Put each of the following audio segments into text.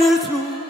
it through.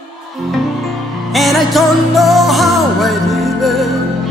And I don't know how I did it.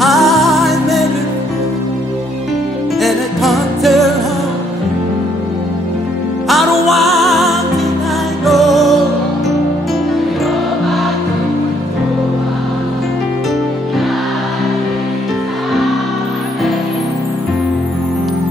I made it through. And I can't tell how. I don't want it, I know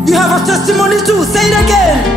You have a testimony too, say it again.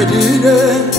I did it,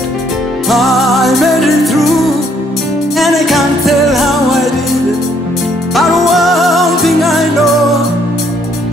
I made it through, and I can't tell how I did it. But one thing I know,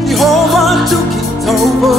Jehovah took it over.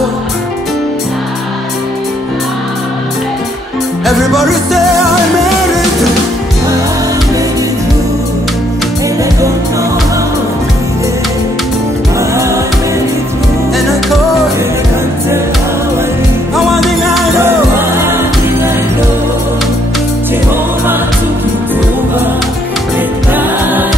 Everybody say.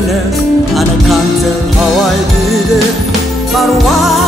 bitterness and I can't tell how I did it. But why?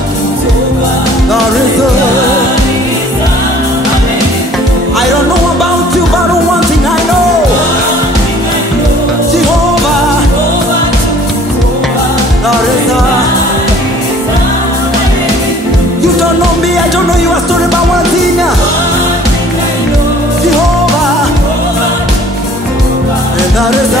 And